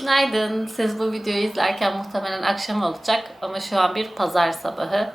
Günaydın. Siz bu videoyu izlerken muhtemelen akşam olacak ama şu an bir pazar sabahı.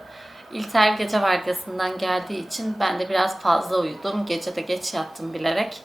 İlter gece vardiyasından geldiği için ben de biraz fazla uyudum. Gece de geç yattım bilerek.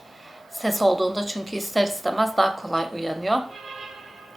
Ses olduğunda çünkü ister istemez daha kolay uyanıyor.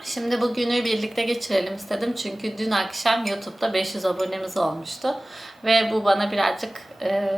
Şimdi bugünü birlikte geçirelim istedim çünkü dün akşam YouTube'da 500 abonemiz olmuştu ve bu bana birazcık e,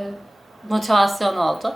motivasyon oldu.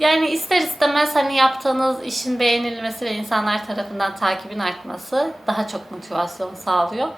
Yani ister istemez hani yaptığınız işin beğenilmesi ve insanlar tarafından takibin artması daha çok motivasyon sağlıyor.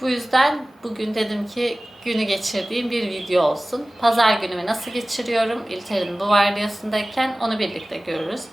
Bu yüzden bugün dedim ki günü geçirdiğim bir video olsun. Pazar günümü nasıl geçiriyorum İlter'in bu vardiyasındayken onu birlikte görürüz.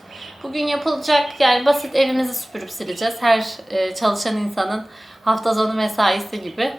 Bugün yapılacak yani basit evimizi süpürüp sileceğiz. Her e, çalışan insanın hafta sonu mesaisi gibi.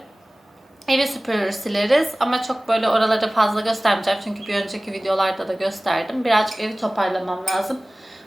Evi süpürür sileriz ama çok böyle oraları fazla göstermeyeceğim çünkü bir önceki videolarda da gösterdim. Birazcık evi toparlamam lazım.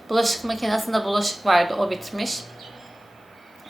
Bulaşık makinesinde bulaşık vardı o bitmiş.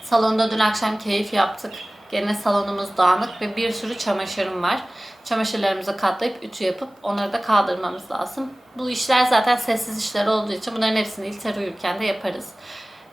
Salonda dün akşam keyif yaptık. Gene salonumuz dağınık ve bir sürü çamaşırım var. Çamaşırlarımızı katlayıp ütü yapıp onları da kaldırmamız lazım. Bu işler zaten sessiz işler olduğu için bunların hepsini İlter uyurken de yaparız.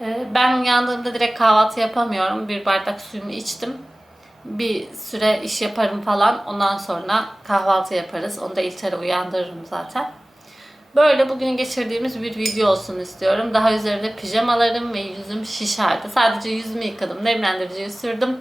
Ee, Ben uyandığımda direkt kahvaltı yapamıyorum. Bir bardak suyumu içtim bir süre iş yaparım falan. Ondan sonra kahvaltı yaparız. Onu da İlter'e uyandırırım zaten. Böyle bugün geçirdiğimiz bir video olsun istiyorum. Daha üzerinde pijamalarım ve yüzüm şişerdi. Sadece yüzümü yıkadım. Nemlendiriciyi sürdüm.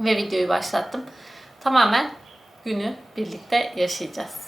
Ve videoyu başlattım. Tamamen günü birlikte yaşayacağız.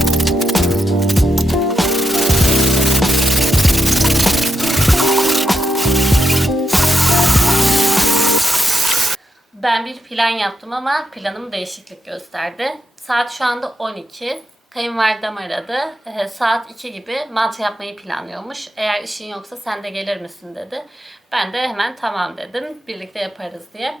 Ben bir plan yaptım ama planım değişiklik gösterdi. Saat şu anda 12. Kayınvalidem aradı. Ee, saat 2 gibi mantı yapmayı planlıyormuş. Eğer işin yoksa sen de gelir misin dedi. Ben de hemen tamam dedim. Birlikte yaparız diye.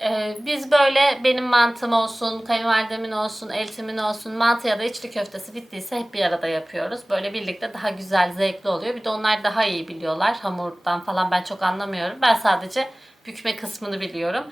Ee, biz böyle benim mantım olsun, kayınvalidemin olsun, eltimin olsun, mantı ya da içli köftesi bittiyse hep bir arada yapıyoruz. Böyle birlikte daha güzel, zevkli oluyor. Bir de onlar daha iyi biliyorlar. Hamurdan falan ben çok anlamıyorum. Ben sadece bükme kısmını biliyorum.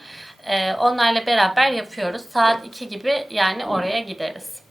Ee, onlarla beraber yapıyoruz. Saat 2 gibi yani oraya gideriz.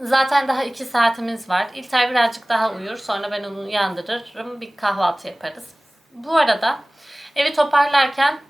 Zaten daha 2 saatimiz var. İlter birazcık daha uyur. Sonra ben onu uyandırırım. Bir kahvaltı yaparız. Bu arada evi toparlarken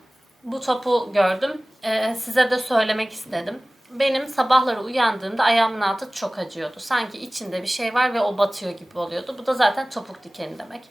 bu topu gördüm. Ee, size de söylemek istedim. Benim sabahları uyandığımda ayağımın altı çok acıyordu. Sanki içinde bir şey var ve o batıyor gibi oluyordu. Bu da zaten topuk dikeni demek.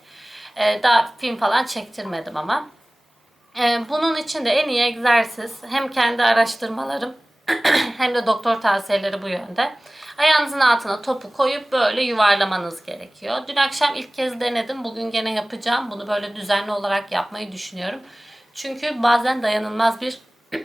Ee, daha film falan çektirmedim ama. Ee, bunun için de en iyi egzersiz hem kendi araştırmalarım hem de doktor tavsiyeleri bu yönde. Ayağınızın altına topu koyup böyle yuvarlamanız gerekiyor. Dün akşam ilk kez denedim. Bugün gene yapacağım. Bunu böyle düzenli olarak yapmayı düşünüyorum. Çünkü bazen dayanılmaz bir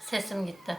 sesim gitti.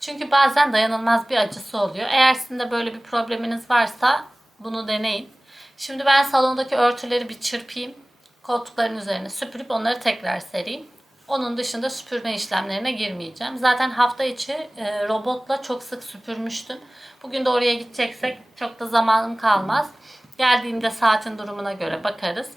Çünkü bazen dayanılmaz bir acısı oluyor. Eğer sizin de böyle bir probleminiz varsa bunu deneyin. Şimdi ben salondaki örtüleri bir çırpayım. Koltukların üzerine süpürüp onları tekrar sereyim. Onun dışında süpürme işlemlerine girmeyeceğim. Zaten hafta içi e, robotla çok sık süpürmüştüm. Bugün de oraya gideceksek çok da zamanım kalmaz. Geldiğimde saatin durumuna göre bakarız.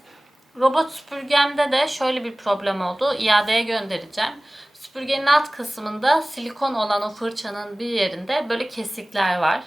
Robot süpürgemde de şöyle bir problem oldu. İadeye göndereceğim. Süpürgenin alt kısmında silikon olan o fırçanın bir yerinde böyle kesikler var.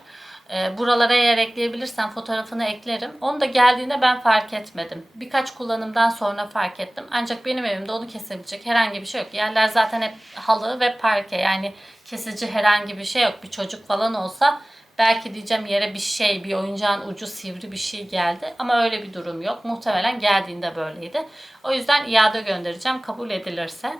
Ee, Buralara eğer ekleyebilirsen fotoğrafını eklerim. Onu da geldiğinde ben fark etmedim. Birkaç kullanımdan sonra fark ettim. Ancak benim evimde onu kesebilecek herhangi bir şey yok. Yerler zaten hep halı ve parke. Yani kesici herhangi bir şey yok. Bir çocuk falan olsa belki diyeceğim yere bir şey, bir oyuncağın ucu sivri bir şey geldi. Ama öyle bir durum yok. Muhtemelen geldiğinde böyleydi. O yüzden iade göndereceğim kabul edilirse.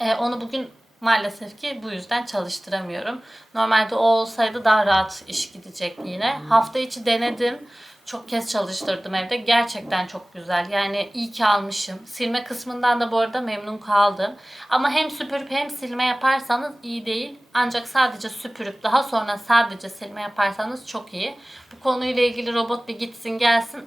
Ee, onu bugün Maalesef ki bu yüzden çalıştıramıyorum. Normalde o olsaydı daha rahat iş gidecek yine. Hafta içi denedim. Çok kez çalıştırdım evde. Gerçekten çok güzel. Yani iyi ki almışım. Silme kısmından da bu arada memnun kaldım. Ama hem süpürüp hem silme yaparsanız iyi değil. Ancak sadece süpürüp daha sonra sadece silme yaparsanız çok iyi. Bu konuyla ilgili robot bir gitsin gelsin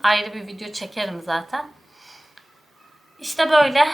ayrı bir video çekerim zaten. İşte böyle.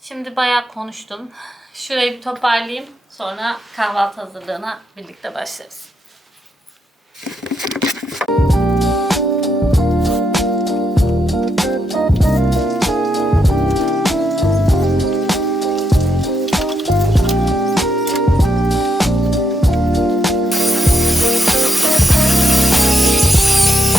Şimdi bayağı konuştum. Şurayı bir toparlayayım. Sonra kahvaltı hazırlığına birlikte başlarız.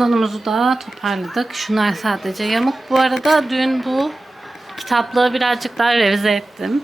Salonumuzu da toparladık. Şunlar sadece yamuk. Bu arada dün bu kitaplığı birazcık daha revize ettim.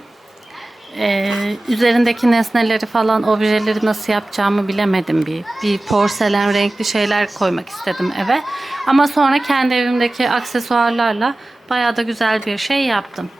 Ee, üzerindeki nesneleri falan, objeleri nasıl yapacağımı bilemedim bir. Bir porselen renkli şeyler koymak istedim eve. Ama sonra kendi evimdeki aksesuarlarla bayağı da güzel bir şey yaptım.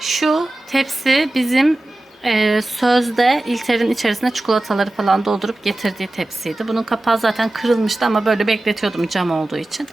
Şu tepsi bizim e, sözde İlter'in içerisine çikolataları falan doldurup getirdiği tepsiydi. Bunun kapağı zaten kırılmıştı ama böyle bekletiyordum cam olduğu için.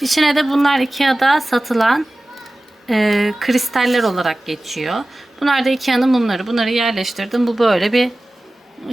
İçine de bunlar Ikea'da satılan e, kristaller olarak geçiyor. Bunlar da Ikea'nın mumları. Bunları yerleştirdim. Bu böyle bir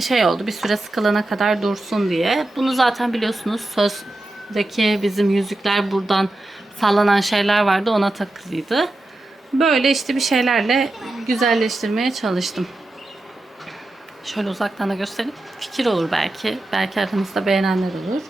şey oldu. Bir süre sıkılana kadar dursun diye. Bunu zaten biliyorsunuz sözdeki bizim yüzükler buradan sallanan şeyler vardı. Ona takılıydı. Böyle işte bir şeylerle güzelleştirmeye çalıştım. Şöyle uzaktan da göstereyim. Fikir olur belki. Belki aranızda beğenenler olur.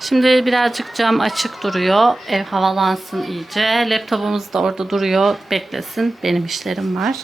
Şimdi birazcık cam açık duruyor. Ev havalansın iyice. Laptopumuz da orada duruyor. Beklesin. Benim işlerim var.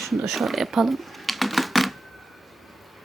Şunu da şöyle yapalım.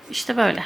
İşte böyle.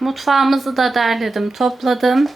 Mutfağımızı da derledim, topladım.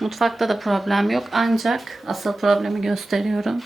Mutfakta da problem yok. Ancak asıl problemi gösteriyorum.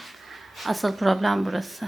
Asıl problem burası.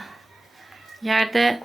Yerde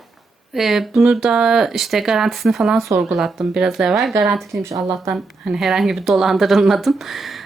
e, bunu da işte garantisini falan sorgulattım biraz evvel. Garantiliymiş Allah'tan hani herhangi bir dolandırılmadım.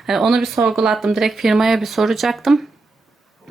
E, onu bir sorgulattım. Direkt firmaya bir soracaktım.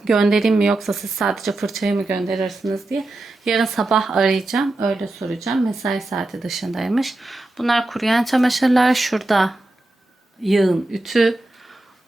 Göndereyim mi yoksa siz sadece fırçayı mı gönderirsiniz diye. Yarın sabah arayacağım. Öyle soracağım. Mesai saati dışındaymış. Bunlar kuruyan çamaşırlar. Şurada yığın, ütü.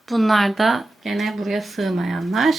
Bunlar da gene buraya sığmayanlar.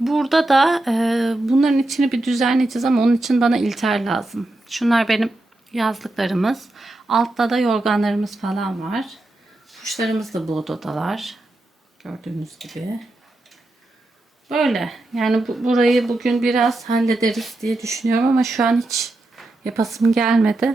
Burada da e, bunların içini bir düzenleyeceğiz ama onun için bana ilter lazım. Şunlar benim yazlıklarımız. Altta da yorganlarımız falan var. Kuşlarımız da bu odadalar. Gördüğünüz gibi. Böyle. Yani bu, burayı bugün biraz hallederiz diye düşünüyorum ama şu an hiç yapasım gelmedi.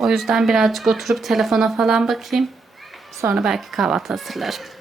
O yüzden birazcık oturup telefona falan bakayım. Sonra belki kahvaltı hazırlarım.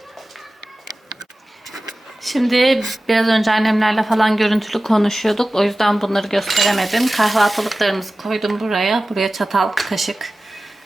Şimdi biraz önce annemlerle falan görüntülü konuşuyorduk. O yüzden bunları gösteremedim. Kahvaltılıklarımızı koydum buraya. Buraya çatal, kaşık,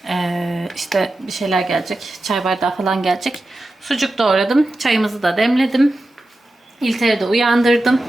ee, işte bir şeyler gelecek. Çay bardağı falan gelecek. Sucuk doğradım. Çayımızı da demledim. İlter'i de uyandırdım.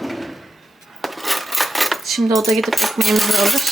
Şimdi o da gidip ekmeğimizi alır.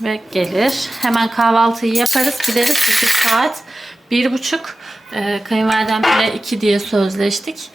Ve gelir. Hemen kahvaltıyı yaparız. Gideriz. Çünkü saat bir buçuk. Ee, kayınvalidemle iki diye sözleştik.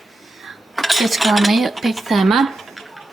Geç kalmayı pek sevmem.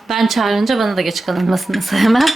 Ben çağırınca bana da geç kalınmasını sevmem.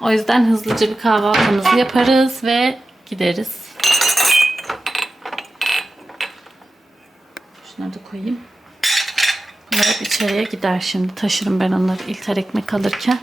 O yüzden hızlıca bir kahvaltımızı yaparız ve gideriz. Şunları da koyayım. Bunlar içeriye gider şimdi. Taşırım ben onları ilter ekmek alırken.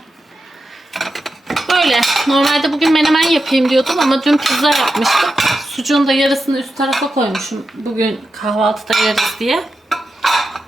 Normalde bugün menemen yapayım diyordum ama dün pizza yapmıştım. Sucuğun da yarısını üst tarafa koymuşum. Bugün kahvaltıda yeriz diye.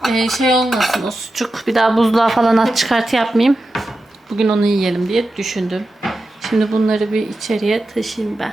Ee, şey olmasın o sucuk. Bir daha buzluğa falan at çıkart yapmayayım. Bugün onu yiyelim diye düşündüm. Şimdi bunları bir içeriye taşıyayım ben.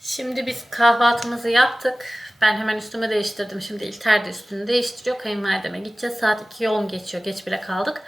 Şimdi biz kahvaltımızı yaptık. Ben hemen üstümü değiştirdim. Şimdi İlter de üstünü değiştiriyor. Kayınvalideme gideceğiz. Saat 2'ye 10 geçiyor. Geç bile kaldık.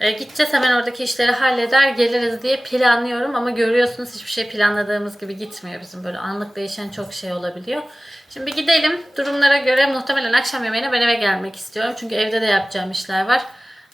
E, gideceğiz hemen oradaki işleri halleder geliriz diye planlıyorum ama görüyorsunuz hiçbir şey planladığımız gibi gitmiyor bizim böyle anlık değişen çok şey olabiliyor. Şimdi gidelim durumlara göre muhtemelen akşam yemeğine ben eve gelmek istiyorum çünkü evde de yapacağım işler var.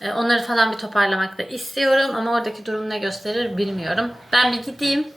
E, onları falan bir toparlamak da istiyorum ama oradaki durum ne gösterir bilmiyorum. Ben bir gideyim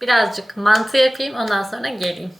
birazcık mantı yapayım ondan sonra geleyim.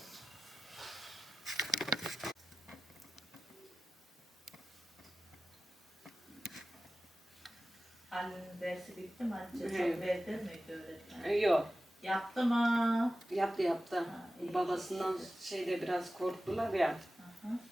Bitti mi? Çok verdi miydi öğretmen? E, Yok. Yaptı mı? Yaptı yaptı. iyi. Babasından şeyde biraz korktular ya.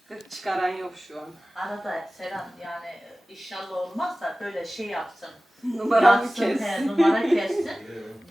Kırk çıkaran yok şu an. Arada Seren yani inşallah olmazsa böyle şey yapsın. Numaramı kes. he, numara kessin.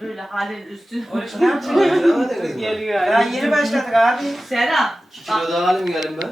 Böyle Halil üstüne. Orijinal çıkıyor. Geliyor. Daha yeni başladık abi. Seren. Kilo daha alayım gelin ben.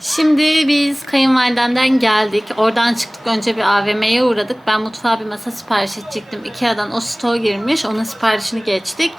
Şimdi biz kayınvalidemden geldik. Oradan çıktık önce bir AVM'ye uğradık. Ben mutfağa bir masa sipariş edecektim. Ikea'dan o stoğu girmiş. Onun siparişini geçtik.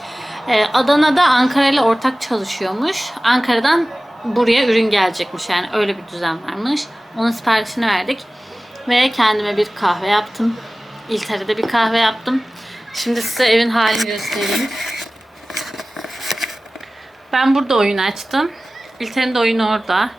Ee, Adana'da Ankara ile ortak çalışıyormuş. Ankara'dan buraya ürün gelecekmiş. Yani öyle bir düzen varmış. Onun siparişini verdik. Ve kendime bir kahve yaptım. İlter'de bir kahve yaptım. Şimdi size evin halini göstereyim. Ben burada oyun açtım. İlter'in de oyunu orada.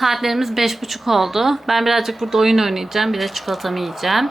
Saatlerimiz 5.30 oldu. Ben birazcık burada oyun oynayacağım. Bir de çikolatamı yiyeceğim.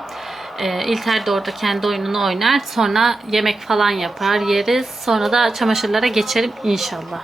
Ee, İlter de orada kendi oyununu oynar. Sonra yemek falan yapar, yeriz. Sonra da çamaşırlara geçelim inşallah.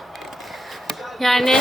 Yani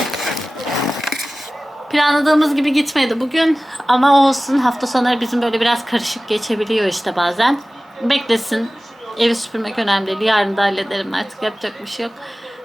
planladığımız gibi gitmedi bugün. Ama olsun hafta sonları bizim böyle biraz karışık geçebiliyor işte bazen. Beklesin. Evi süpürmek önemli değil. Yarın da hallederim artık. Yapacak bir şey yok.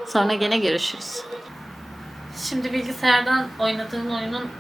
Sonra gene görüşürüz. Şimdi bilgisayardan oynadığım oyunun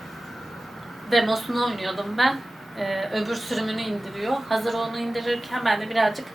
demosunu oynuyordum ben. Ee, öbür sürümünü indiriyor. Hazır onu indirirken ben de birazcık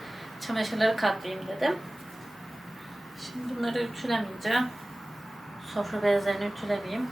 çamaşırları katlayayım dedim. Şimdi bunları ütülemeyeceğim. Sofra bezlerini ütülemeyeyim.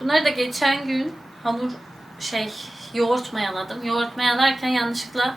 Bunları da geçen gün hamur şey yoğurt mayaladım. Yoğurt mayalarken yanlışlıkla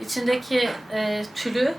içindeki e, tülü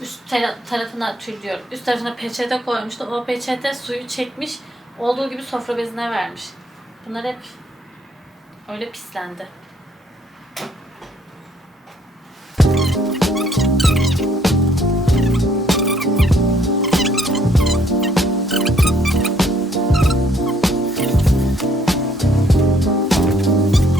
üst tara- tarafına tül diyorum. Üst tarafına peçete koymuştum. O peçete suyu çekmiş. Olduğu gibi sofra bezine vermiş. Bunlar hep öyle pislendi.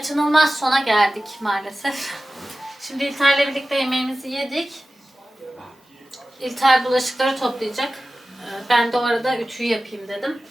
Kaçınılmaz sona geldik maalesef. Şimdi İlter'le birlikte yemeğimizi yedik. İlter bulaşıkları toplayacak. Ee, Ben de o arada ütüyü yapayım dedim.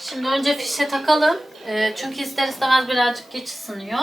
Şimdi önce fişe takalım. Ee, Çünkü ister istemez birazcık geç ısınıyor.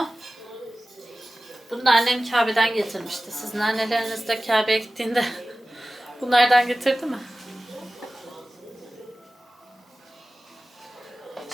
Bunu da annem Kabe'den getirmişti. Sizin anneleriniz de Kabe'ye gittiğinde bunlardan getirdi mi?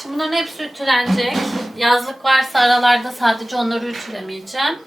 Şimdi bunların hepsi ütülenecek. Yazlık varsa aralarda sadece onları ütülemeyeceğim.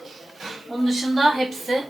Onun dışında hepsi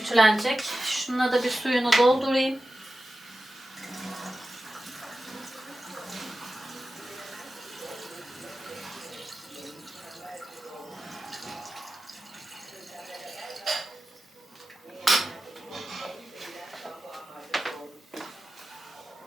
ütülenecek. Şuna da bir suyunu doldurayım.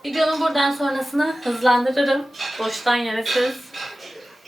Videonun buradan sonrasını hızlandırırım. Boştan yere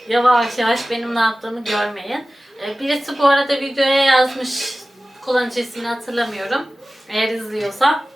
yavaş yavaş benim ne yaptığımı görmeyin. Ee, Birisi bu arada videoya yazmış kullanıcı ismini hatırlamıyorum. Eğer izliyorsa.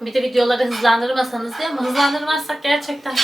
Bir de videoları hızlandırmasanız diye ama hızlandırmazsak gerçekten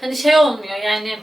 hani şey olmuyor yani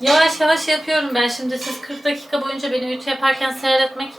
yavaş yavaş yapıyorum ben şimdi siz 40 dakika boyunca beni ütü yaparken seyretmek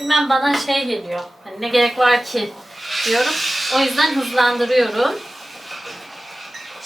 bilmem bana şey geliyor. Hani ne gerek var ki diyorum. O yüzden hızlandırıyorum.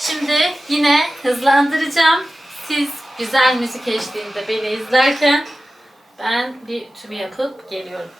Şimdi yine hızlandıracağım. Siz güzel müzik eşliğinde beni izlerken ben bir ütümü yapıp geliyorum.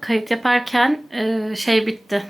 Kayıt yaparken e, şey bitti.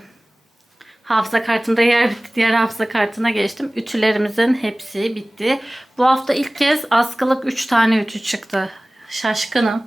Hafıza kartımda yer bitti. Diğer hafıza kartına geçtim. Ütülerimizin hepsi bitti. Bu hafta ilk kez askılık 3 tane ütü çıktı. Şaşkınım.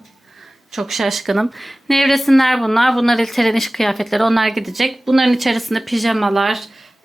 Çok şaşkınım. Nevresimler bunlar. Bunlar İlter'in iş kıyafetleri. Onlar gidecek. Bunların içerisinde pijamalar,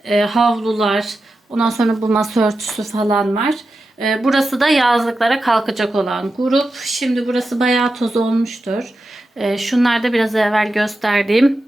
e, havlular, ondan sonra bu masa örtüsü falan var. E, burası da yazlıklara kalkacak olan grup. Şimdi burası bayağı toz olmuştur. E, şunlar da biraz evvel gösterdiğim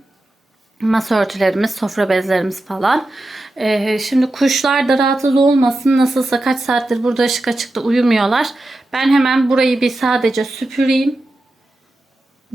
masa örtülerimiz, sofra bezlerimiz falan. Ee, şimdi kuşlar da rahatsız olmasın. Nasılsa kaç saattir burada ışık açıkta uyumuyorlar. Ben hemen burayı bir sadece süpüreyim.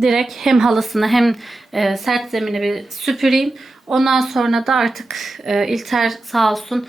Direkt hem halısını hem e, sert zemini bir süpüreyim. Ondan sonra da artık e, İlter sağ olsun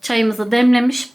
çayımızı demlemiş.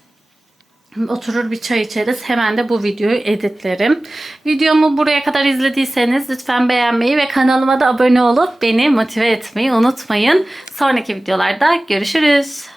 Oturur bir çay içeriz. Hemen de bu videoyu editlerim. Videomu buraya kadar izlediyseniz lütfen beğenmeyi ve kanalıma da abone olup beni motive etmeyi unutmayın. Sonraki videolarda görüşürüz.